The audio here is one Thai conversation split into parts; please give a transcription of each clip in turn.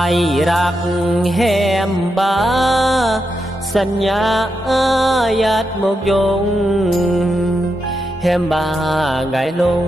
ายรักแหมบา สัญญาอายัดมกยง แหมบาไงลง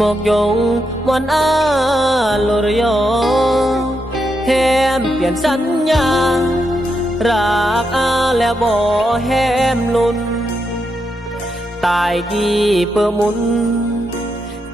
มกยงวันอาลรยอแหมเปลี่ยนสัญญา รักอาแล้วบ่แหมลุน ตายกี่เปิมุน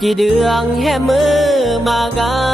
กี่เดืองแห่มือมากัง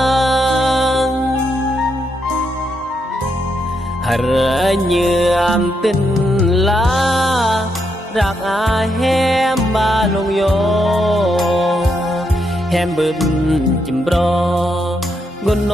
หรเยื่อมตินลา รักอาแฮมบาลงโย แฮมบึมจิมบรอกุนโน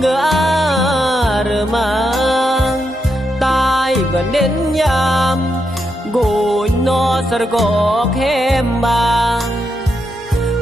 เกออาเรมังตายก็เน้นยามกูนอสระกอกแฮมบา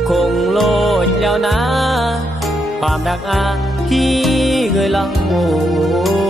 คงโลดแล้วนะ ความรักอาที่เคยเล่าอันยงมาแหมรอ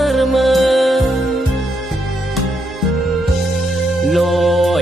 โล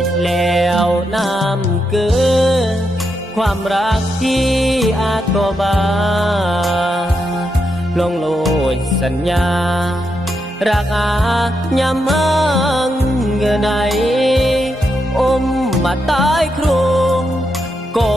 ดแล้วน้ำเกินความรักที่อาจตัวบาลงโลดสัญญา รักอายามังเงินไหนอมมาตายครงก็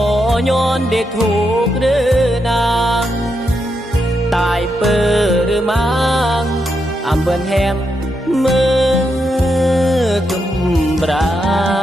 ย้อนเด็กถูกหรือนางตายเปิดหรือมังอำเบินแฮมเมือ ม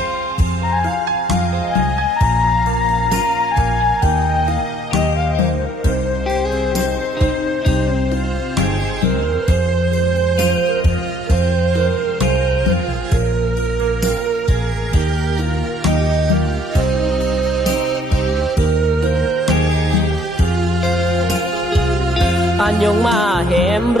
만용마 햄롬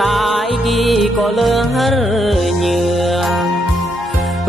따이기 꼴을 녀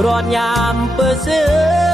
រត់ញ៉ាំពើសឿ